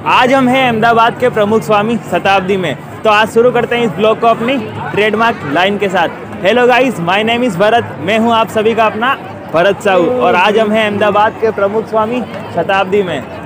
आज हम हैं अहमदाबाद के प्रमुख स्वामी शताब्दी में। तो आज शुरू करते हैं इस ब्लॉग को अपनी ट्रेडमार्क लाइन के साथ। Hello guys my name is Bharat मैं हूँ आप सभी का अपना भरत साहू। और आज हम हैं अहमदाबाद के प्रमुख स्वामी शताब्दी में।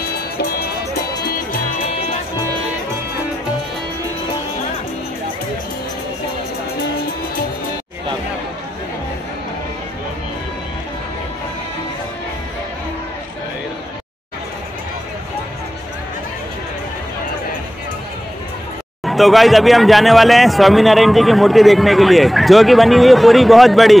तो गाइज़ अभी हम जाने वाले हैं स्वामी नारायण जी की मूर्ति देखने के लिए, जो कि बनी हुई है पूरी बहुत बड़ी।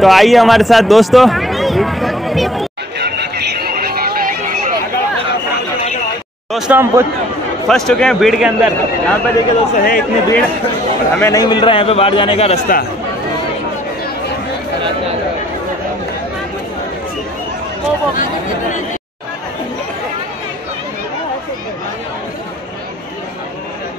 तो आइए हमारे साथ दोस्तों। दोस्तों, हम फंस चुके हैं भीड़ के अंदर। यहाँ पे देखिए दोस्तों, है इतनी भीड़, और हमें नहीं मिल रहा है यहाँ पे बाहर जाने का रास्ता।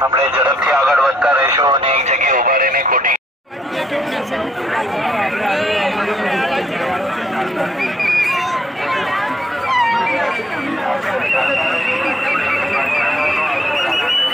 આપણે ઝડપથી આગળ વધતા રહેશો અને એક જગ્યાએ ઊભા રહીને ખોટી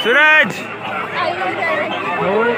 सूरज આપણે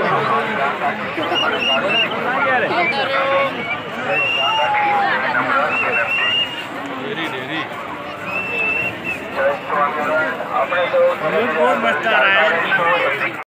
बहुत मस्त आ रहा है।